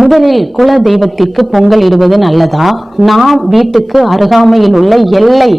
முதலில் குல தெய்வத்திற்கு பொங்கல் இடுவது நல்லதா? நாம் வீட்டுக்கு அருகாமையில் உள்ள எல்லை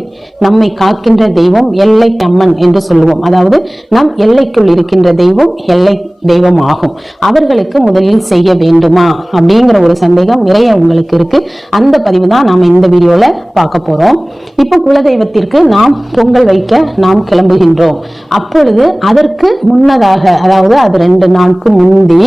நம்மை காக்கின்ற தெய்வம் எல்லை அம்மன் என்று சொல்லுவோம். அதாவது நம் எல்லைக்குள் இருக்கின்ற தெய்வம் எல்லை தெய்வம் ஆகும் அவர்களுக்கு முதலில் செய்ய வேண்டுமா? அப்படிங்கிற ஒரு சந்தேகம் நிறைய உங்களுக்கு இருக்கு. அந்த பதிவு தான் நாம் இந்த வீடியோல பார்க்க போறோம். இப்போ குலதெய்வத்திற்கு நாம் பொங்கல் வைக்க நாம் கிளம்புகின்றோம். அப்பொழுது அதற்கு முன்னதாக அதாவது அது ரெண்டு நாளுக்கு முந்தி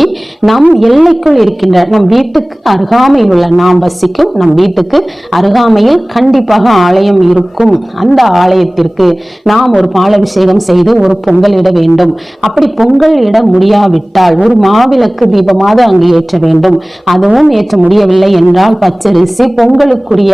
நம் எல்லைக்குள் இருக்கின்ற நம் வீட்டுக்கு அருகாமையில் உள்ள நாம் வசிக்கும் நம் வீட்டுக்கு அருகாமையில் கண்டிப்பாக ஆலயம் இருக்கும். அந்த ஆலயத்திற்கு நாம் ஒரு பாலபிஷேகம் செய்து ஒரு பொங்கல் இட வேண்டும். அப்படி பொங்கல் இட முடியாவிட்டால் ஒரு மாவிளக்கு தீபமாக அங்கு ஏற்ற வேண்டும். அதுவும் ஏற்ற முடியவில்லை என்றால் பச்சரிசி பொங்கலுக்குரிய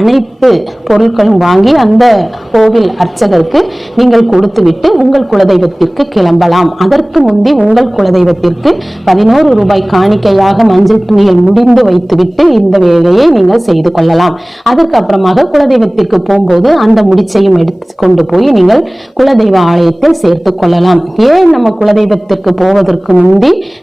அனைத்து பொருட்களும் வாங்கி அந்த கோவில் அர்ச்சகருக்கு நீங்கள் கொடுத்துவிட்டு உங்கள் குலதெய்வத்திற்கு கிளம்பலாம். அதற்கு முந்தி உங்கள் குலதெய்வத்திற்கு பதினோரு ரூபாய் காணிக்கையாக மஞ்சள் நீங்கள் முடிந்து வைத்துவிட்டு இந்த வேலையை நீங்கள் செய்து கொள்ளலாம். அதற்கப்புறமாக குலதெய்வத்திற்கு போகும்போது அந்த முடிச்சையும் எடுத்து கொண்டு போய் நீங்கள் குலதெய்வ ஆலயத்தில் சேர்த்து கொள்ளலாம். ஏன் நம்ம குலதெய்வத்திற்கு போவதற்கு முந்தி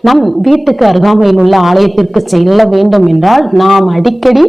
நம் வீட்டுக்கு அருகாமையில் உள்ள ஆலயத்திற்கு செல்ல வேண்டும் என்றால் நாம் அடிக்கடி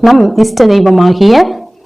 நம் இஷ்ட தெய்வமாகிய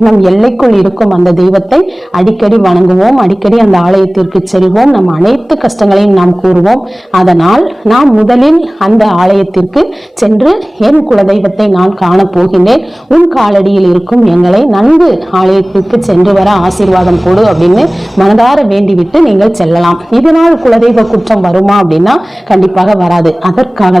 நம் எல்லைக்குள் இருக்கும் அந்த தெய்வத்தை அடிக்கடி வணங்குவோம். அடிக்கடி அந்த ஆலயத்திற்கு செல்வோம். நம் அனைத்து கஷ்டங்களையும் நாம் கூறுவோம். அதனால் நாம் முதலில் அந்த ஆலயத்திற்கு சென்று என் குலதெய்வத்தை நான் காணப் போகின்றேன். உன் காலடியில் இருக்கும் எங்களை நன்கு ஆலயத்திற்கு சென்று வர ஆசீர்வாதம் கொடு அப்படின்னு மனதார வேண்டிவிட்டு நீங்கள் செல்லலாம். இதனால் குலதெய்வ குற்றம் வருமா அப்படின்னா கண்டிப்பாக வராது. அதற்காக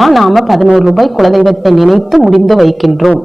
தான் நாம பதினோரு ரூபாய் குலதெய்வத்தை நினைத்து முடிந்து வைக்கின்றோம்.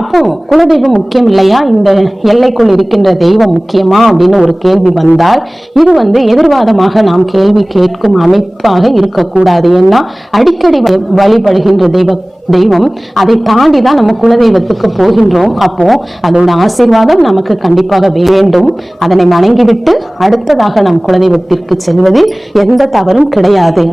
அப்போ குலதெய்வம் முக்கியம் இல்லையா? இந்த எல்லைக்குள் இருக்கின்ற தெய்வம் முக்கியமா அப்படின்னு ஒரு கேள்வி வந்தால் இது வந்து எதிர்வாதமாக நாம் கேள்வி கேட்கும் அமைப்பாக இருக்கக்கூடாது. ஏன்னா அடிக்கடி வழிபடுகின்ற தெய்வ தெய்வம். அதை தாண்டி தான் நம்ம குலதெய்வத்துக்கு போகின்றோம். அப்போ அதோட ஆசீர்வாதம் நமக்கு கண்டிப்பாக வேண்டும். அதனை வணங்கிவிட்டு அடுத்ததாக நம் குலதெய்வத்திற்கு செல்வதில் எந்த தவறும் கிடையாது.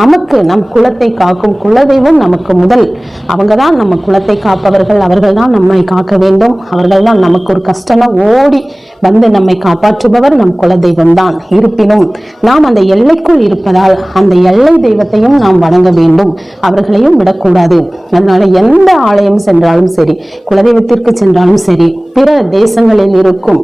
நமக்கு நம் குலத்தை காக்கும் குலதெய்வம் நமக்கு முதல். அவங்க தான் நம்ம குலத்தை காப்பவர்கள். அவர்கள் தான் நம்மை காக்க வேண்டும். அவர்கள் தான் நமக்கு ஒரு கஷ்டமா ஓடி வந்து நம்மை காப்பாற்றுபவர் நம் குலதெய்வம் தான் இருப்பினும் நாம் அந்த எல்லைக்குள் இருப்பதால் அந்த எல்லை தெய்வத்தையும் நாம் வணங்க வேண்டும். அவர்களையும் விடக்கூடாது. அதனால எந்த ஆலயம் சென்றாலும் சரி குலதெய்வத்திற்கு சென்றாலும் சரி பிற தேசங்களில் இருக்கும்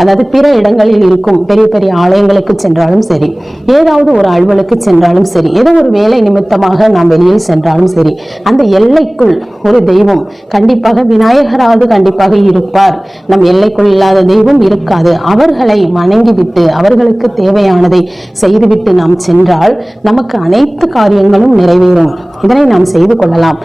அதாவது பிற இடங்களில் இருக்கும் பெரிய பெரிய ஆலயங்களுக்கு சென்றாலும் சரி ஏதாவது ஒரு அலுவலுக்கு சென்றாலும் சரி ஏதோ ஒரு வேலை நிமித்தமாக நாம் வெளியில் சென்றாலும் சரி அந்த எல்லைக்குள் ஒரு தெய்வம் கண்டிப்பாக விநாயகராவது கண்டிப்பாக இருப்பார். நம் எல்லைக்குள் இல்லாத தெய்வம் இருக்காது அவர்களை வணங்கிவிட்டு அவர்களுக்கு தேவையானதை செய்துவிட்டு நாம் சென்றால் நமக்கு அனைத்து காரியங்களும் நிறைவேறும். இதனை நாம் செய்து கொள்ளலாம்.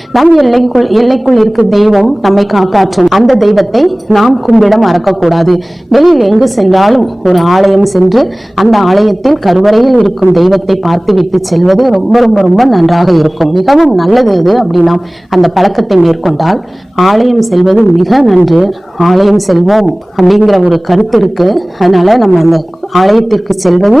நம் எல்லைக்குள் எல்லைக்குள் இருக்க தெய்வம் நம்மை காப்பாற்றும். அந்த தெய்வத்தை நாம் கும்பிட மறக்கக்கூடாது. வெளியில் எங்கு சென்றாலும் ஒரு ஆலயம் சென்று அந்த ஆலயத்தில் கருவறையில் இருக்கும் தெய்வத்தை பார்த்துவிட்டு செல்வது ரொம்ப ரொம்ப ரொம்ப நன்றாக இருக்கும். மிகவும் நல்லது அது அப்படி நாம் அந்த பழக்கத்தை மேற்கொண்டால் ஆலயம் செல்வது மிக நன்று. ஆலயம் செல்வோம் அப்படிங்கிற ஒரு கருத்து இருக்கு. அதனால நம்ம அந்த ஆலயத்திற்கு செல்வது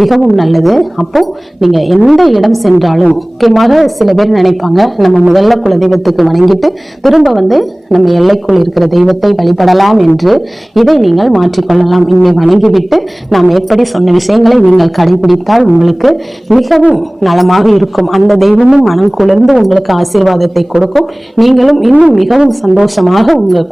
மிகவும் நல்லது. அப்போ நீங்க எந்த இடம் சென்றாலும் முக்கியமாக சில பேர் நினைப்பாங்க நம்ம முதல்ல குலதெய்வத்துக்கு வணங்கிட்டு திரும்ப வந்து நம்ம எல்லைக்குள் இருக்கிற தெய்வத்தை வழிபடலாம் என்று. இதை நீங்கள் மாற்றிக்கொள்ளலாம். இங்கே வணங்கிவிட்டு நாம் எப்படி சொன்ன விஷயங்களை நீங்கள் கடைபிடித்தால் உங்களுக்கு மிகவும் நலமாக இருக்கும். அந்த தெய்வமும் மனம் குளிர்ந்து உங்களுக்கு ஆசீர்வாதத்தை கொடுக்கும். நீங்களும் இன்னும் மிகவும் சந்தோஷமாக உங்கள்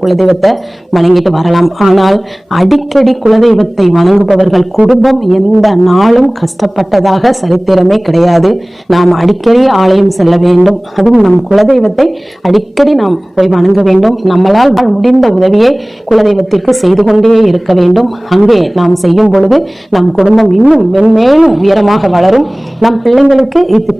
குலதெய்வத்தை வணங்கிட்டு வரலாம். ஆனால் அடிக்கடி குலதெய்வத்தை வணங்குபவர்கள் குடும்பம் எந்த நாளும் கஷ்டப்பட்டதாக சரித்திரமே கிடையாது. நாம் அடிக்கடி ஆலயம் செல்ல வேண்டும். அதுவும் நம் குலதெய்வத்தை அடிக்கடி நாம் போய் வணங்க வேண்டும். நம்மளால் முடிந்த உதவியை குலதெய்வத்திற்கு செய்து கொண்டே இருக்க வேண்டும். அங்கே நாம் செய்யும் பொழுது நம் குடும்பம் இன்னும் மென்மேலும் உயரமாக வளரும். நம் பிள்ளைங்களுக்கு இது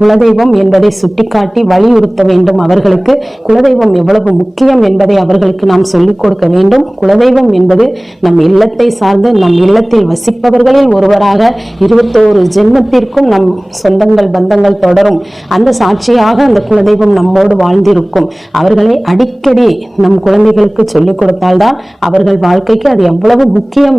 குலதெய்வம் என்பதை சுட்டிக்காட்டி வலியுறுத்த வேண்டும் அவர்களுக்கு. குலதெய்வம் எவ்வளவு முக்கியம் என்பதை அவர்களுக்கு நாம் சொல்லிக் கொடுக்க வேண்டும். குலதெய்வம் என்பது நம் இல்லத்தை சார்ந்து நம் இல்லத்தில் வசிப்பவர் அவர்களில் ஒருவராக இருபத்தோரு ஜென்மத்திற்கும் நம் சொந்தங்கள் பந்தங்கள் தொடரும். அந்த சாட்சியாக அந்த குலதெய்வம் நம்மோடு வாழ்ந்திருக்கும். அவர்களை அடிக்கடி நம் குழந்தைகளுக்கு சொல்லிக் கொடுத்தால்தான் அவர்கள் வாழ்க்கைக்கு அது எவ்வளவு முக்கியம்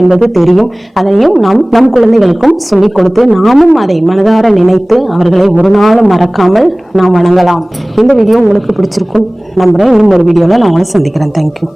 என்பது தெரியும். அதையும் நாம் நம் குழந்தைகளுக்கும் சொல்லிக் கொடுத்து நாமும் அதை மனதார நினைத்து அவர்களை ஒரு நாளும் மறக்காமல் நாம் வணங்கலாம். இந்த வீடியோ உங்களுக்கு பிடிச்சிருக்கும் நம்புறேன். இன்னும் ஒரு வீடியோவில் நான் உங்களை சந்திக்கிறேன். தேங்க்யூ